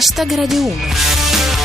Hashtag Radio 1.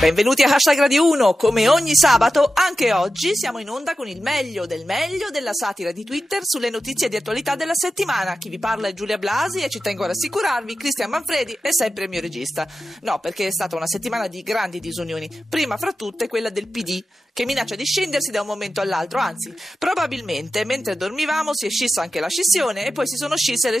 Benvenuti a Hashtag Radio 1, come ogni sabato, anche oggi siamo in onda con il meglio del meglio della satira di Twitter sulle notizie di attualità della settimana. Chi vi parla è Giulia Blasi e ci tengo a rassicurarvi, Cristian Manfredi è sempre il mio regista. No, perché è stata una settimana di grandi disunioni, prima fra tutte quella del PD, che minaccia di scendersi da un momento all'altro, anzi, probabilmente mentre dormivamo si è scissa anche la scissione e poi si sono scisse le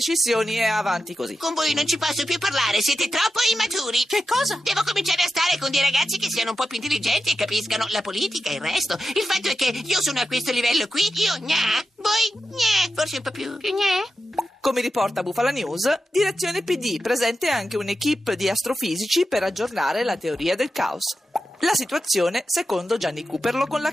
scissioni e avanti così. Con voi non ci posso più parlare, siete troppo immaturi. Che cosa? Devo cominciare a stare con dei ragazzi che siano un po' più intelligenti e capiscano la politica e il resto. Il fatto è che io sono a questo livello qui, io gna, voi gna, forse un po' più, più gna. Come riporta Bufala News, direzione PD, presente anche un'equipe di astrofisici per aggiornare la teoria del caos. La situazione secondo Gianni Cuperlo con la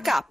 K.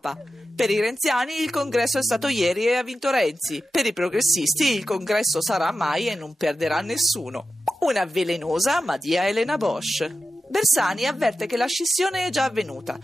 Per i renziani il congresso è stato ieri e ha vinto Renzi. Per i progressisti il congresso sarà mai e non perderà nessuno. Una velenosa Madia Elena Bosch. Bersani avverte che la scissione è già avvenuta.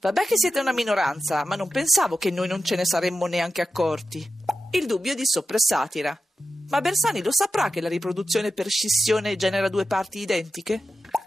Vabbè che siete una minoranza, ma non pensavo che noi non ce ne saremmo neanche accorti. Il dubbio di soppressatira. Ma Bersani lo saprà che la riproduzione per scissione genera due parti identiche?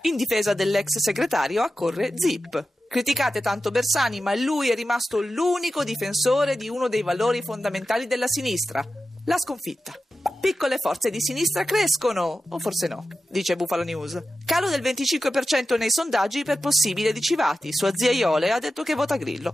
In difesa dell'ex segretario accorre Zip. Criticate tanto Bersani, ma lui è rimasto l'unico difensore di uno dei valori fondamentali della sinistra, la sconfitta. Piccole forze di sinistra crescono, o forse no, dice Buffalo News. Calo del 25% nei sondaggi per possibile di Civati. Sua zia Iole ha detto che vota Grillo.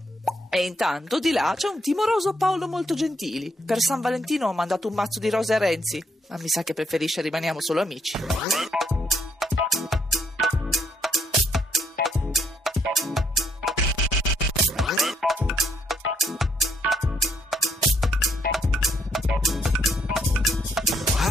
E intanto di là c'è un timoroso Paolo molto gentili. Per San Valentino ho mandato un mazzo di rose a Renzi, ma mi sa che preferisce rimaniamo solo amici.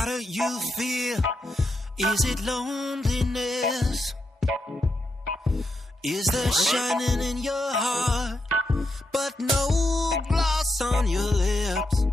How do you feel? Is it loneliness? Is there shining in your heart, but no gloss on your lips?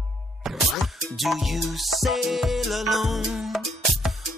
Do you sail alone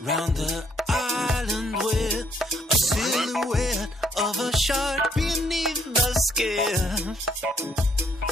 round the island with a silhouette of a shark beneath the skin?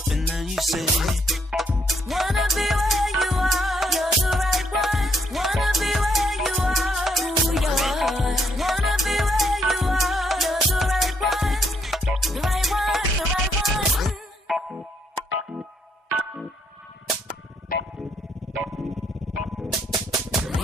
And then you say,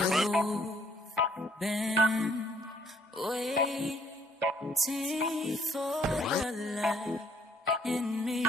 You've been waiting for the light in me,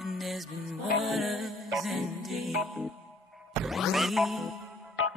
and there's been waters in deep. We've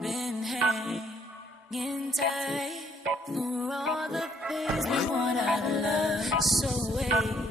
been hanging tight for all the things we want out of love. So wait,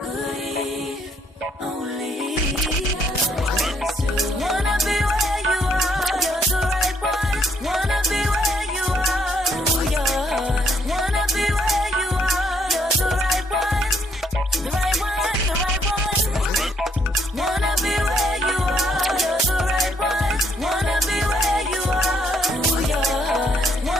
believe only us. Wanna be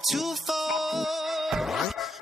not to fall.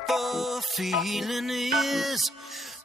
The feeling is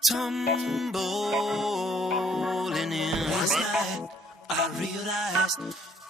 tumbling in. Last night I realized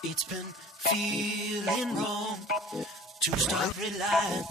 it's been feeling wrong to start relying,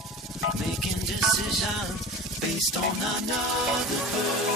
making decisions based on another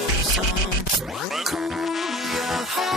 person. Cool your heart.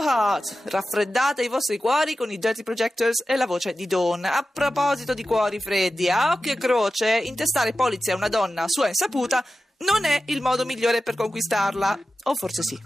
Heart. Raffreddate i vostri cuori con i Dirty Projectors e la voce di Dawn. A proposito di cuori freddi, a occhio e croce, intestare polizze a una donna a sua insaputa non è il modo migliore per conquistarla. O forse sì.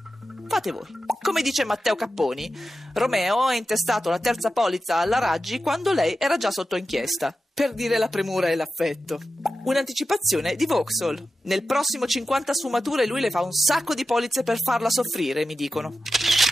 Fate voi. Come dice Matteo Capponi, Romeo ha intestato la terza polizza alla Raggi quando lei era già sotto inchiesta. Per dire la premura e l'affetto. Un'anticipazione di Vauxhall. Nel prossimo 50 sfumature lui le fa un sacco di polizze per farla soffrire, mi dicono.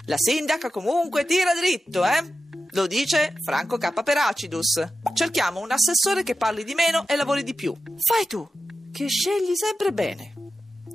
La sindaca comunque tira dritto, eh? Lo dice Franco K. per Acidus. Cerchiamo un assessore che parli di meno e lavori di più. Fai tu, che scegli sempre bene.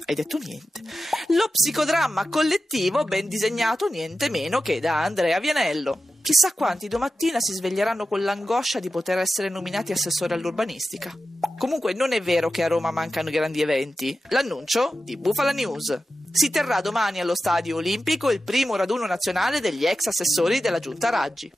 Hai detto niente. Lo psicodramma collettivo ben disegnato niente meno che da Andrea Vianello. Chissà quanti domattina si sveglieranno con l'angoscia di poter essere nominati assessore all'urbanistica. Comunque non è vero che a Roma mancano grandi eventi. L'annuncio di Bufala News. Si terrà domani allo Stadio Olimpico il primo raduno nazionale degli ex assessori della Giunta Raggi.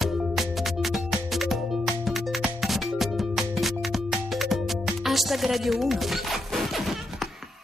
Hashtag Radio 1.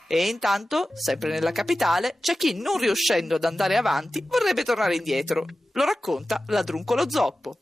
E intanto, sempre nella capitale, c'è chi non riuscendo ad andare avanti vorrebbe tornare indietro. Lo racconta Ladruncolo Zoppo.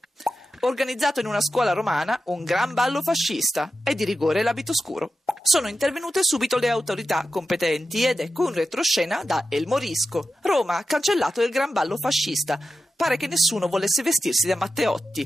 Organizzato in una scuola romana, un gran ballo fascista e di rigore l'abito scuro. Sono intervenute subito le autorità competenti ed ecco un retroscena da El Morisco. Roma ha cancellato il gran ballo fascista. Pare che nessuno volesse vestirsi da Matteotti.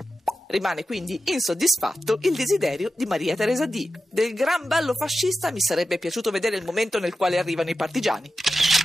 Rimane quindi insoddisfatto il desiderio di Maria Teresa D. Del gran ballo fascista mi sarebbe piaciuto vedere il momento nel quale arrivano i partigiani.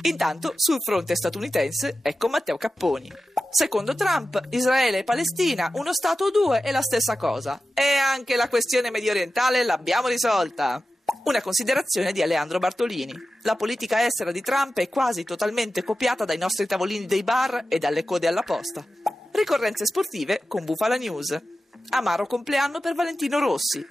Intanto, sul fronte statunitense, ecco Matteo Capponi. Secondo Trump, Israele e Palestina, uno Stato o due è la stessa cosa. E anche la questione medio orientale l'abbiamo risolta. Una considerazione di Aleandro Bartolini. La politica estera di Trump è quasi totalmente copiata dai nostri tavolini dei bar e dalle code alla posta. Ricorrenze sportive con Bufala News. Amaro compleanno per Valentino Rossi.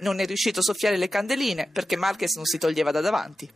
Non è riuscito a soffiare le candeline perché Marquez non si toglieva da davanti.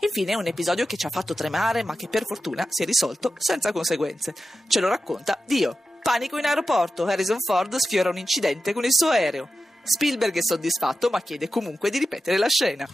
Infine un episodio che ci ha fatto tremare ma che per fortuna si è risolto senza conseguenze. Ce lo racconta Dio. Panico in aeroporto. Harrison Ford sfiora un incidente con il suo aereo. Spielberg è soddisfatto ma chiede comunque di ripetere la scena.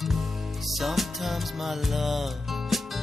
Sometimes my love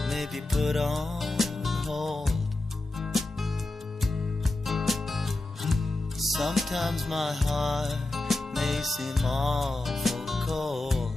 may be put on hold. Sometimes my heart may seem awful cold.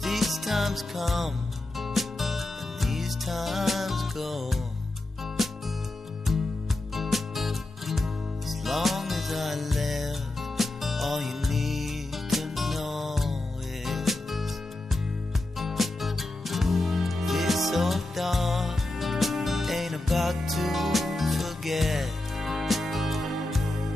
These times come and these times go.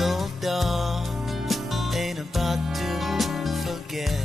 Old dog ain't about to forget.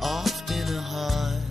Often a heart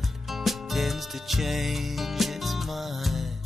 tends to change its mind.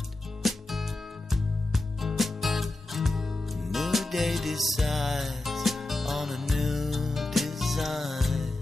New day decides on a new design.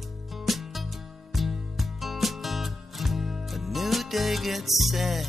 A new day gets set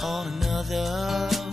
on another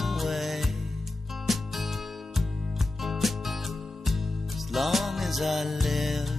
as I live,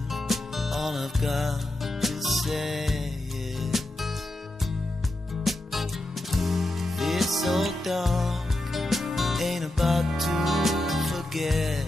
all I've got to say is this old dog ain't about to forget.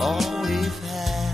All we've had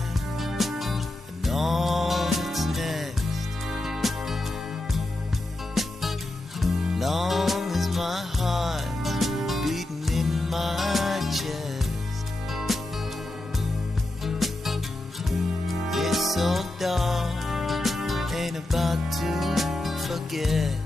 to forget.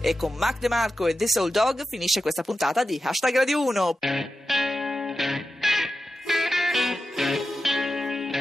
E con Mac DeMarco e The Soul Dog finisce questa puntata di Hashtag Radio 1.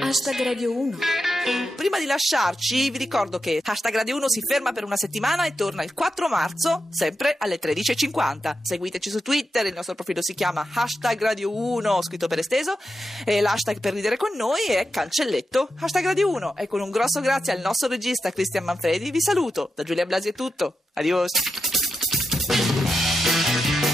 Hashtag Radio 1. Prima di lasciarci vi ricordo che Hashtag Radio 1 si ferma per una settimana e torna il 4 marzo, sempre alle 13.50. Seguiteci su Twitter, il nostro profilo si chiama Hashtag Radio 1, scritto per esteso, e l'hashtag per ridere con noi è cancelletto Hashtag Radio 1. E con un grosso grazie al nostro regista Cristian Manfredi vi saluto. Da Giulia Blasi è tutto. Adios.